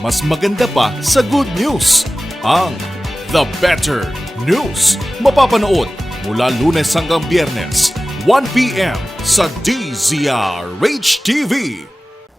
mas maganda pa sa good news. Ang The Better News. Mapapanood mula lunes hanggang biyernes, 1pm sa DZRH TV.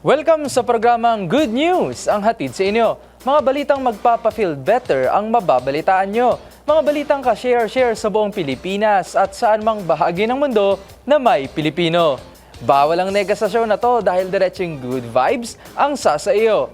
Welcome sa programang Good News, ang hatid sa inyo. Mga balitang magpapa-feel better ang mababalitaan nyo. Mga balitang ka-share-share sa buong Pilipinas at saan mang bahagi ng mundo na may Pilipino. Bawal ang nega sa show na to dahil diretsing good vibes ang sasa iyo.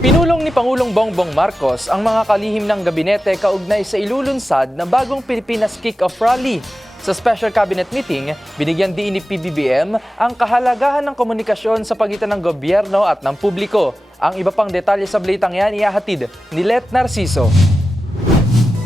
Pinulong ni Pangulong Bongbong Marcos ang mga kalihim ng gabinete kaugnay sa ilulunsad na bagong Pilipinas Kick-Off Rally. Sa special cabinet meeting, binigyan din ni PBBM ang kahalagahan ng komunikasyon sa pagitan ng gobyerno at ng publiko. Ang iba pang detalye sa balitang yan ihahatid ni Let Narciso.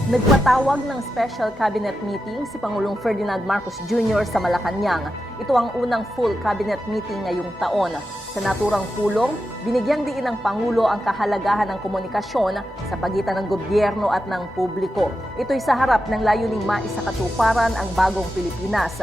Nagpatawag ng special cabinet meeting si Pangulong Ferdinand Marcos Jr. sa Malacanang. Ito ang unang full cabinet meeting ngayong taon. Sa naturang pulong, binigyang diin ng Pangulo ang kahalagahan ng komunikasyon sa pagitan ng gobyerno at ng publiko. Ito'y sa harap ng layuning maisakatuparan ang bagong Pilipinas.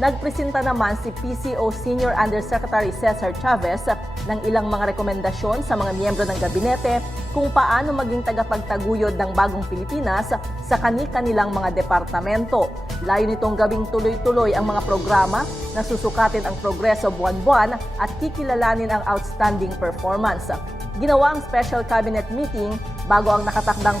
Nagpresenta naman si PCO Senior Undersecretary Cesar Chavez ng ilang mga rekomendasyon sa mga miyembro ng gabinete kung paano maging tagapagtaguyod ng bagong Pilipinas sa kani-kanilang mga departamento. Layo nitong gawing tuloy-tuloy ang mga programa na susukatin ang progreso buwan-buwan at kikilalanin ang outstanding performance. Ginawa ang special cabinet meeting bago ang nakatakdang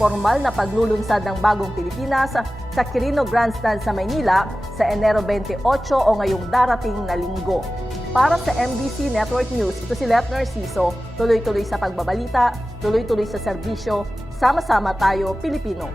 formal na paglulunsad ng bagong Pilipinas sa Quirino Grandstand sa Maynila sa Enero 28 o ngayong darating na linggo. Para sa MBC Network News, ito si Let Narciso, tuloy-tuloy sa pagbabalita, tuloy-tuloy sa serbisyo, sama-sama tayo Pilipino.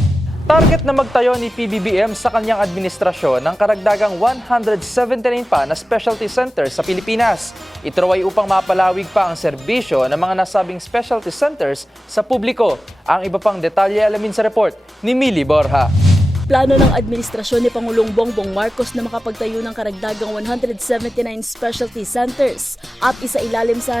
Target na magtayo ni PBBM sa kanyang administrasyon ng karagdagang 179 pa na specialty centers sa Pilipinas. Ito ay upang mapalawig pa ang serbisyo ng mga nasabing specialty centers sa publiko. Ang iba pang detalye alamin sa report ni Mili Borja. Plano ng administrasyon ni Pangulong Bongbong Marcos na makapagtayo ng karagdagang 179 specialty centers at isa ilalim sa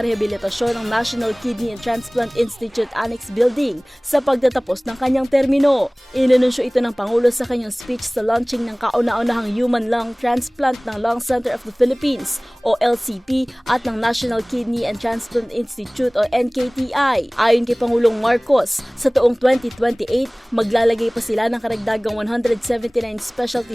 rehabilitasyon ng National Kidney and Transplant Institute Annex Building sa pagtatapos ng kanyang termino. Inanunsyo ito ng Pangulo sa kanyang speech sa launching ng kauna-unahang Human Lung Transplant ng Lung Center of the Philippines o LCP at ng National Kidney and Transplant Institute o NKTI. Ayon kay Pangulong Marcos, sa taong 2028 maglalagay pa sila ng karagdagang 179 specialty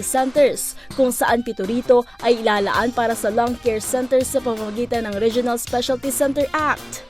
centers kung saan pito rito ay ilalaan para sa lung care centers sa pamamagitan ng Regional Specialty Center Act.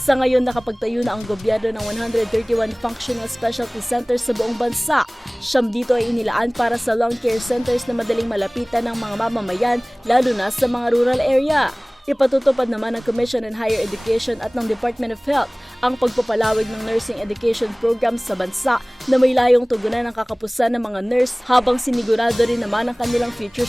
Sa ngayon, nakapagtayo na ang gobyerno ng 131 functional specialty centers sa buong bansa. Siyam dito ay inilaan para sa lung care centers na madaling malapitan ng mga mamamayan, lalo na sa mga rural area. Ipatutupad naman ng Commission on Higher Education at ng Department of Health ang pagpapalawig ng nursing education programs sa bansa na may layong tugunan ang kakapusan ng mga nurse habang sinigurado rin naman ang kanilang future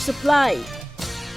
supply.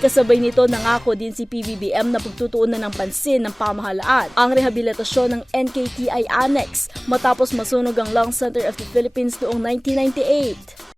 Kasabay nito nangako din si PBBM na pagtutuunan ng pansin ng pamahalaan ang rehabilitasyon ng NKTI Annex matapos masunog ang Lung Center of the Philippines noong 1998.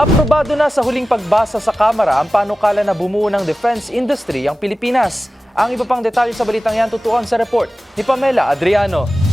Aprobado na sa huling pagbasa sa Kamara ang panukala na bumuo ng defense industry ang Pilipinas. Ang iba pang detalye sa balitang yan tutuan sa report ni Pamela Adriano.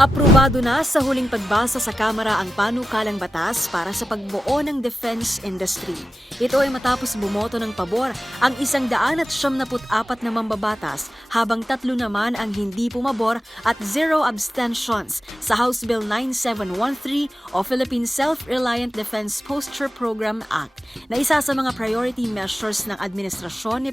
Aprobado na sa huling pagbasa sa Kamara ang panukalang batas para sa pagbuo ng defense industry. Ito ay matapos bumoto ng pabor ang isang daan at siyam na apat na mambabatas habang tatlo naman ang hindi pumabor at zero abstentions sa House Bill 9713 o Philippine Self-Reliant Defense Posture Program Act na isa sa mga priority measures ng administrasyon ni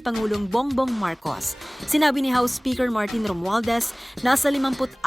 Pangulong Bongbong Marcos. Sinabi ni House Speaker Martin Romualdez na sa 54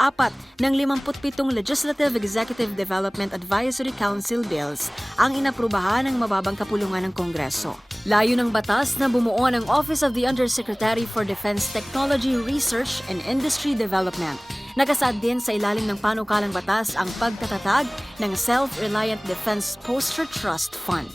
ng 57 Legislative Executive Development Advisory Council bills ang inaprubahan ng mababang kapulungan ng Kongreso. Layo ng batas na bumuo ng Office of the Undersecretary for Defense Technology Research and Industry Development. Nakasaad din sa ilalim ng panukalang batas ang pagtatatag ng Self-Reliant Defense Posture Trust Fund.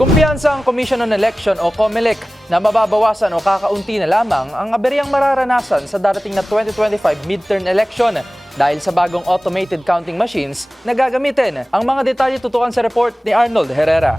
Kumpiyansa ang Commission on Election o COMELEC na mababawasan o kakaunti na lamang ang aberyang mararanasan sa darating na 2025 midterm election dahil sa bagong automated counting machines na gagamitin. Ang mga detalye tutukan sa report ni Arnold Herrera.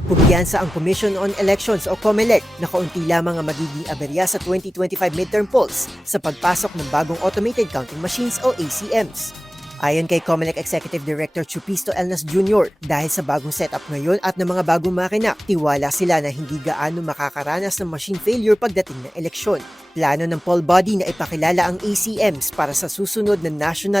Kumpiyansa ang Commission on Elections o COMELEC na kaunti lamang ang magiging aberya sa 2025 midterm polls sa pagpasok ng bagong automated counting machines o ACMs. Ayon kay COMELEC Executive Director Chupisto Elnas Jr., dahil sa bagong setup ngayon at ng mga bagong makina, tiwala sila na hindi gaano makakaranas ng machine failure pagdating ng eleksyon. Plano ng poll body na ipakilala ang ACMs para sa susunod na national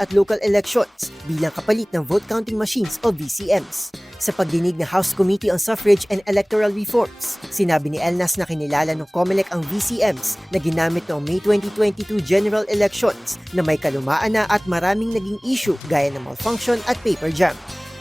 at local elections bilang kapalit ng vote counting machines o VCMs. Sa pagdinig ng House Committee on Suffrage and Electoral Reforms, sinabi ni Elnas na kinilala ng COMELEC ang VCMs na ginamit noong May 2022 general elections na may kalumaan na at maraming naging issue gaya ng malfunction at paper jam.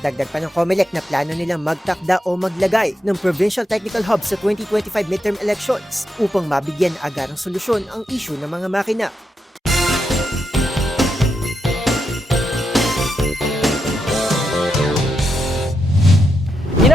Dagdag pa ng COMELEC na plano nilang magtakda o maglagay ng Provincial Technical Hub sa 2025 midterm elections upang mabigyan ng agarang solusyon ang issue ng mga makina.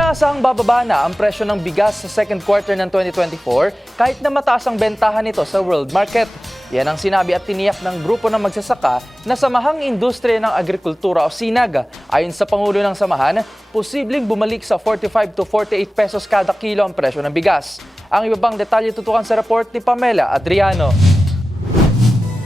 Inaasahang bababa na ang presyo ng bigas sa second quarter ng 2024 kahit na mataas ang bentahan nito sa world market. Yan ang sinabi at tiniyak ng grupo ng magsasaka na Samahang Industriya ng Agrikultura o SINAG. Ayon sa Pangulo ng Samahan, posibleng bumalik sa 45 to 48 pesos kada kilo ang presyo ng bigas. Ang iba pang detalye tutukan sa report ni Pamela Adriano.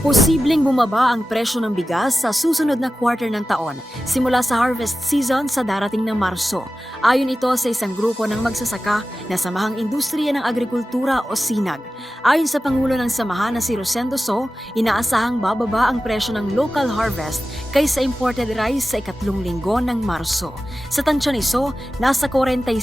Posibleng bumaba ang presyo ng bigas sa susunod na quarter ng taon simula sa harvest season sa darating na Marso. Ayon ito sa isang grupo ng magsasaka na Samahang Industriya ng Agrikultura o SINAG. Ayon sa Pangulo ng Samahan na si Rosendo So, inaasahang bababa ang presyo ng local harvest kaysa imported rice sa ikatlong linggo ng Marso. Sa tansya ni So, nasa 45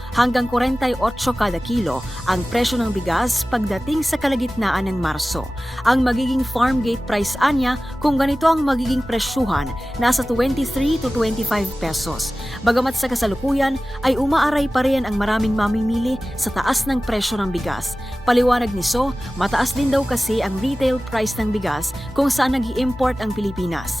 hanggang 48 kada kilo ang presyo ng bigas pagdating sa kalagitnaan ng Marso. Ang magiging farm gate price anya kung ganito ang magiging presyuhan nasa 23 to 25 pesos. Bagamat sa kasalukuyan ay umaaray pa rin ang maraming mamimili sa taas ng presyo ng bigas. Paliwanag ni So, mataas din daw kasi ang retail price ng bigas kung saan nag import ang Pilipinas.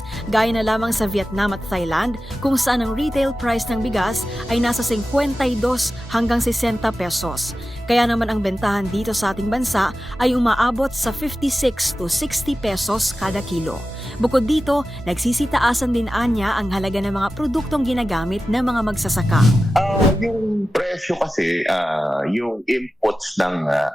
Gaya na lamang sa Vietnam at Thailand kung saan ang retail price ng bigas ay nasa 52 hanggang 60 pesos. Kaya naman ang bentahan dito sa ating bansa ay umaabot sa 56 to 60 pesos kada kilo. Bukod dito, nagsisitaasan din anya ang halaga ng mga produktong ginagamit ng mga magsasaka. Ah, yung presyo kasi, ah, yung inputs ng ah,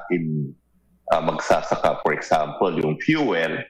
ating ah, magsasaka, for example, yung fuel,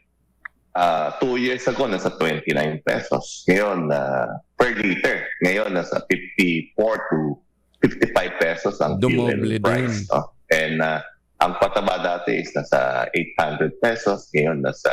ah, two years ago nasa 29 pesos. Ngayon, ah, per liter. Ngayon, nasa 54 to 55 pesos ang Dumoble fuel price. no? And ah, ang pataba dati is nasa 800 pesos. Ngayon, nasa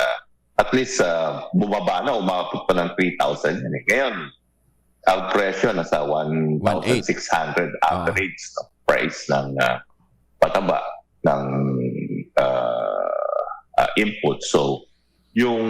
at least ah, bumaba na, umabot pa ng 3,000 yan. eh. Ngayon, ang presyo nasa 1,600 average no, price ng ah, pataba ng ah, ah, input. So, yung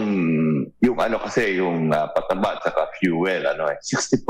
yung ano kasi yung ah, pataba at saka fuel ano eh 60%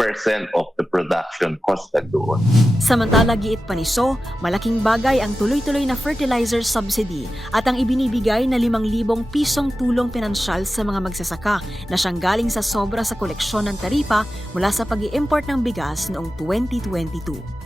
of the production cost na doon. Samantala giit pa ni So, malaking bagay ang tuloy-tuloy na fertilizer subsidy at ang ibinibigay na 5,000 pisong tulong pinansyal sa mga magsasaka na siyang galing sa sobra sa koleksyon ng taripa mula sa pag import ng bigas noong 2022.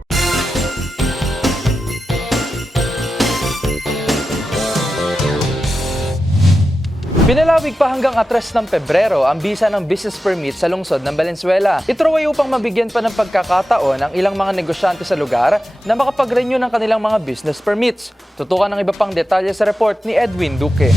Pinalawig pa hanggang atres ng Pebrero ang bisa ng business permit sa lungsod ng Valenzuela. Ito raw ay upang mabigyan pa ng pagkakataon ang ilang mga negosyante sa lugar na makapag-renew ng kanilang mga business permits. Tutukan ng iba pang detalye sa report ni Edwin Duque.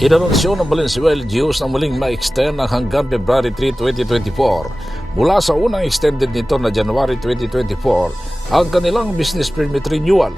Inanunsyo ng Valenzuela LGUs na muling ma-extend ng hanggang February 3, 2024 mula sa unang extended nito na January 2024 ang kanilang business permit renewal.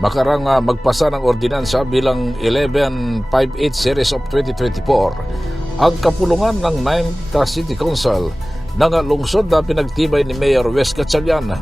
Makarang magpasa ng ordinansa bilang 1158 Series of 2024 ang kapulungan ng 9th City Council ng lungsod na pinagtibay ni Mayor Wes Gatchalian.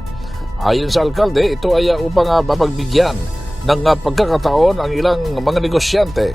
Ayon sa alkalde, ito ay upang ah, mapagbigyan ng pagkakataon ang ilang mga negosyante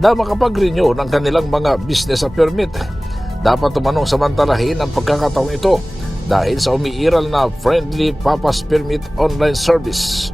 na makapag-renew ng kanilang mga business permit. Dapat tumanong samantalahin ang pagkakataong ito dahil sa umiiral na Friendly Papas Permit online service.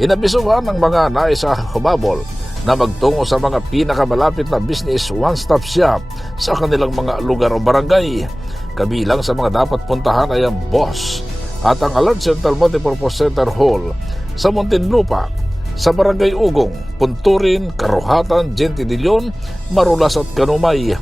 Inabisuhan ng mga nais sa humabol na magtungo sa mga pinakamalapit na business one-stop shop sa kanilang mga lugar o barangay. Kabilang sa mga dapat puntahan ay ang BOSS at ang Alert Central Multipurpose Center Hall sa Muntinlupa, sa Barangay Ugong, Punturin, Karuhatan, Leon, Marulas at Kanumay.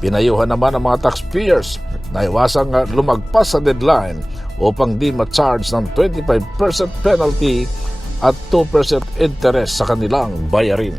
Pinayuhan naman ang mga taxpayers na iwasang lumagpas sa deadline upang di ma-charge ng 25% penalty at 2% interest sa kanilang bayarin.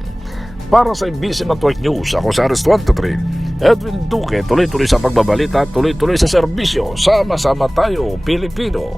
Para sa Imbisi Network News, ako sa Ares 23, Edwin Duque, tuloy-tuloy sa pagbabalita, tuloy-tuloy sa serbisyo, sama-sama tayo, Pilipino.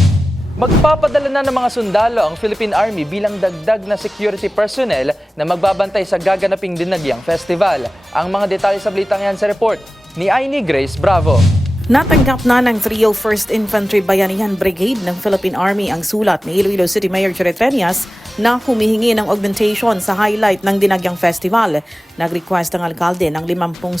Magpapadala na ng mga sundalo ang Philippine Army bilang dagdag na security personnel na magbabantay sa gaganaping Dinagyang Festival. Ang mga detalye sa balitang yan sa report ni Aini Grace Bravo. Natanggap na ng 301st Infantry Bayanihan Brigade ng Philippine Army ang sulat ni Iloilo City Mayor Peñas na humihingi ng augmentation sa highlight ng Dinagyang Festival. Nag-request ang alkalde ng 50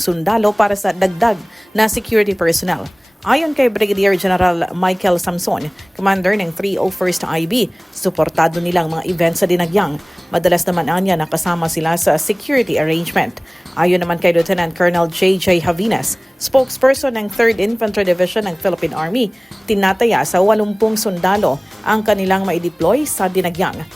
sundalo para sa dagdag na security personnel. Ayon kay Brigadier General Michael Samson, commander ng 301st IB, suportado nilang mga events sa Dinagyang. Madalas naman anya nakasama sila sa security arrangement. Ayon naman kay Lieutenant Colonel J.J. Havinas, spokesperson ng 3rd Infantry Division ng Philippine Army, tinataya sa 80 sundalo ang kanilang maideploy sa Dinagyang.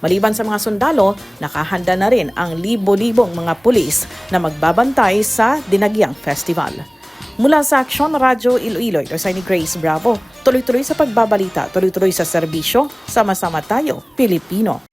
Maliban sa mga sundalo, nakahanda na rin ang libo-libong mga pulis na magbabantay sa Dinagyang Festival. Mula sa Action Radio Iloilo, ito sa ni Grace Bravo. Tuloy-tuloy sa pagbabalita, tuloy-tuloy sa serbisyo, sama-sama tayo, Pilipino.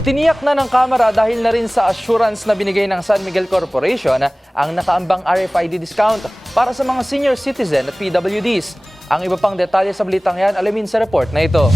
Tiniyak na ng Kamara dahil na rin sa assurance na binigay ng San Miguel Corporation ang nakaambang RFID discount para sa mga senior citizen at PWDs. Ang iba pang detalye sa balitang yan, alamin sa report na ito.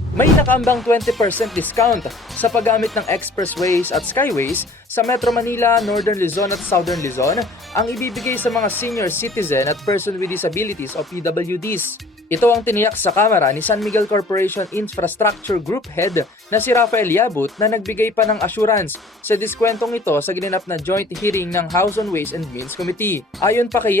May nakaambang 20% discount sa paggamit ng expressways at skyways sa Metro Manila, Northern Luzon at Southern Luzon ang ibibigay sa mga senior citizen at person with disabilities o PWDs. Ito ang tiniyak sa Kamara ni San Miguel Corporation Infrastructure Group Head na si Rafael Yabut na nagbigay pa ng assurance sa diskwentong ito sa ginanap na joint hearing ng House on Ways and Means Committee. Ayon pa kay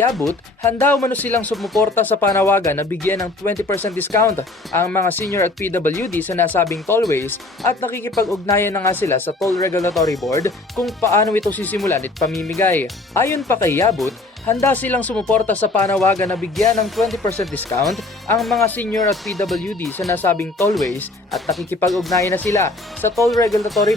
Yabut, handa umano silang sumuporta sa panawagan na bigyan ng 20% discount ang mga senior at PWD sa nasabing tollways at nakikipag-ugnayan na nga sila sa Toll Regulatory Board kung paano ito sisimulan at pamimigay. Ayon pa kay Yabut, handa silang sumuporta sa panawagan na bigyan ng 20% discount ang mga senior at PWD sa nasabing tollways at nakikipag-ugnayan na sila sa Toll Regulatory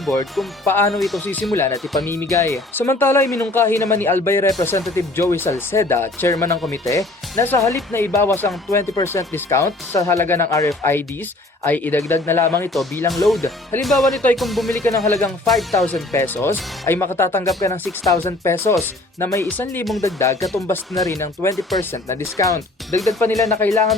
Board kung paano ito sisimulan at ipamimigay. Samantala, minungkahi naman ni Albay Representative Joey Salceda, chairman ng komite, na sa halip na ibawas ang 20% discount sa halaga ng RFIDs ay idagdag na lamang ito bilang load. Halimbawa nito ay kung bumili ka ng halagang 5,000 pesos, ay makatatanggap ka ng 6,000 pesos na may 1,000 dagdag katumbas na rin ng 20% na discount. Dagdag pa nila na kailangan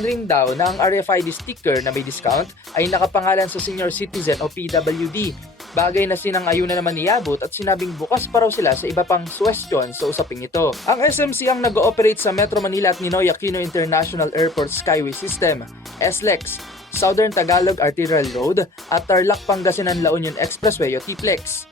rin daw na ang RFID sticker na may discount ay nakapangalan sa senior citizen o PWD. Bagay na sinang-ayuna naman ni Yabut at sinabing bukas pa raw sila sa iba pang question sa usaping ito. Ang SMC ang nag-ooperate sa Metro Manila at Ninoy Aquino International Airport Skyway System, SLEX, Southern Tagalog Arterial Road at Tarlac Pangasinan La Union Expressway o TPLEX.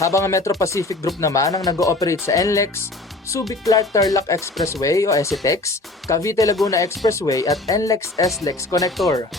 Habang ang Metro Pacific Group naman ang nag-ooperate sa NLEX, Subic Clark Tarlac Expressway o SETEX, Cavite Laguna Expressway at NLEX SLEX Connector.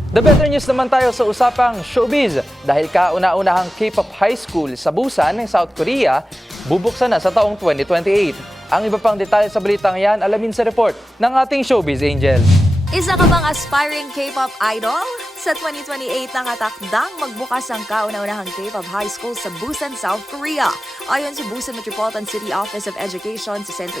The better news naman tayo sa usapang showbiz dahil kauna-unahang K-pop high school sa Busan, South Korea, bubuksan na sa taong 2028. Ang iba pang detalye sa balitang yan, alamin sa report ng ating showbiz angel. Isa ka bang aspiring K-pop idol? Sa 2028, nakatakdang magbukas ang kauna-unahang K-pop high school sa Busan, South Korea. Ayon sa Busan Metropolitan City Office of Education, sa sentro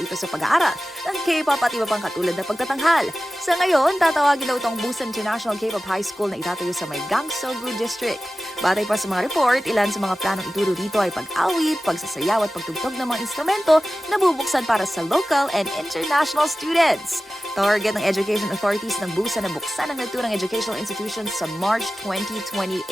ito sa pag-aaral ng K-pop at iba pang katulad na pagtatanghal. Sa ngayon, tatawagin daw itong Busan International K-pop High School na itatayo sa may Gangso-gu District. Batay pa sa mga report, ilan sa mga planong ituro dito ay pag-awit, pagsasayaw at pagtugtog ng mga instrumento na bubuksan para sa local and international students. Target ng Education Authorities ng Busan na buksan ang naturang educational institutions sa March 2028.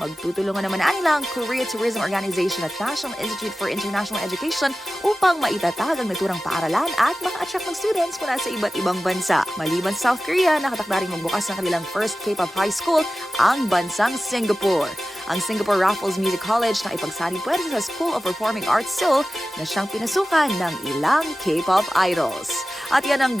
Magtutulungan naman nila ang Korea Tourism Organization at National Institute for International Education upang maitatag ang naturang paaralan at maka-attract ng students mula sa iba't ibang bansa. Maliban sa South Korea, nakatakda rin magbukas ng kanilang first K-pop high school ang bansang Singapore. Ang Singapore Raffles Music College na ipagsani pwede sa School of Performing Arts Seoul na siyang pinasukan ng ilang K-pop idols. At yan ang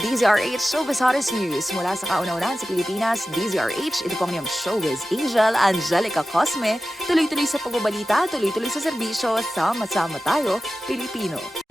DZRH Showbiz Hottest News mula sa kauna-unahan sa Pilipinas, DZRH, ito po ang iyong Showbiz Angel, Angelica Cosme. Tuloy-tuloy sa pagbabalita, tuloy-tuloy sa serbisyo, sama-sama tayo, Pilipino.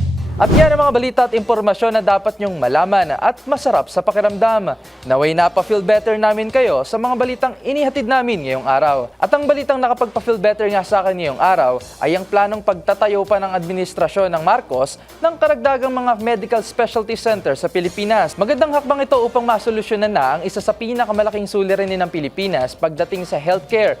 At yan ang mga balita at impormasyon na dapat nyong malaman at masarap sa pakiramdam. Naway napaka-feel better namin kayo sa mga balitang inihatid namin ngayong araw. At ang balitang nakapagpa-feel better nga sa akin ngayong araw ay ang planong pagtatayo pa ng administrasyon ng Marcos ng karagdagang mga medical specialty center sa Pilipinas. Magandang hakbang ito upang masolusyonan na ang isa sa pinakamalaking suliranin ng Pilipinas pagdating sa healthcare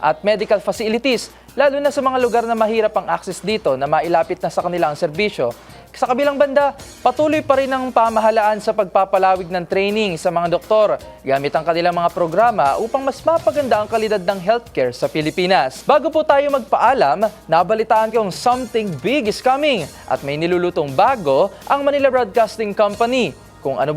at medical facilities, lalo na sa mga lugar na mahirap ang access dito na mailapit na sa kanilang serbisyo. Sa kabilang banda, patuloy pa rin ang pamahalaan sa pagpapalawig ng training sa mga doktor gamit ang kanilang mga programa upang mas mapaganda ang kalidad ng healthcare sa Pilipinas. Bago po tayo magpaalam, nabalitaan kong something big is coming at may nilulutong bago ang Manila Broadcasting Company. Kung ano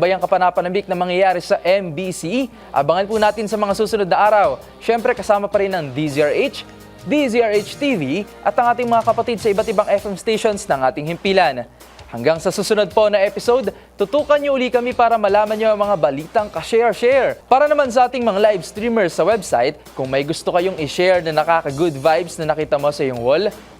ba yung kapanapanabik na mangyayari sa MBC, abangan po natin sa mga susunod na araw. Siyempre kasama pa rin ang DZRH, DZRH TV at ang ating mga kapatid sa iba't ibang FM stations ng ating himpilan. Hanggang sa susunod po na episode, tutukan niyo uli kami para malaman niyo ang mga balitang ka-share-share. Para naman sa ating mga live streamers sa website, kung may gusto kayong i-share na nakaka-good vibes na nakita mo sa iyong wall,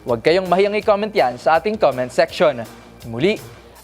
huwag kayong mahiyang i-comment yan sa ating comment section. Muli,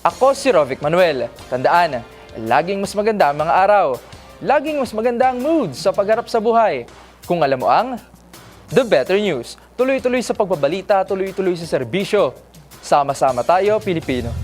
ako si Rovic Manuel. Tandaan, laging mas maganda ang mga araw. Laging mas maganda ang mood sa pagharap sa buhay. Kung alam mo ang The Better News. Tuloy-tuloy sa pagbabalita, tuloy-tuloy sa serbisyo. Sama-sama tayo, Pilipino.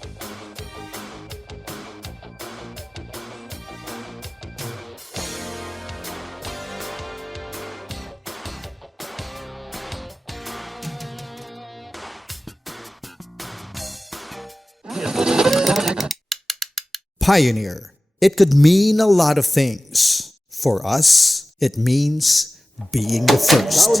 Pioneer. It could mean a lot of things. For us, it means being the first.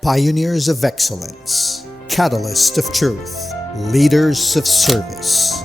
Pioneers of excellence, catalyst of truth, leaders of service.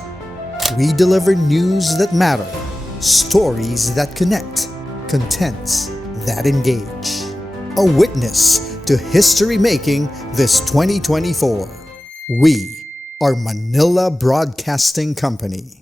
We deliver news that matter, stories that connect, contents that engage. A witness to history making this 2024. We are Manila Broadcasting Company,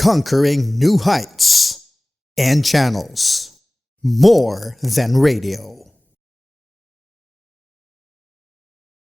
conquering new heights and channels. More than radio.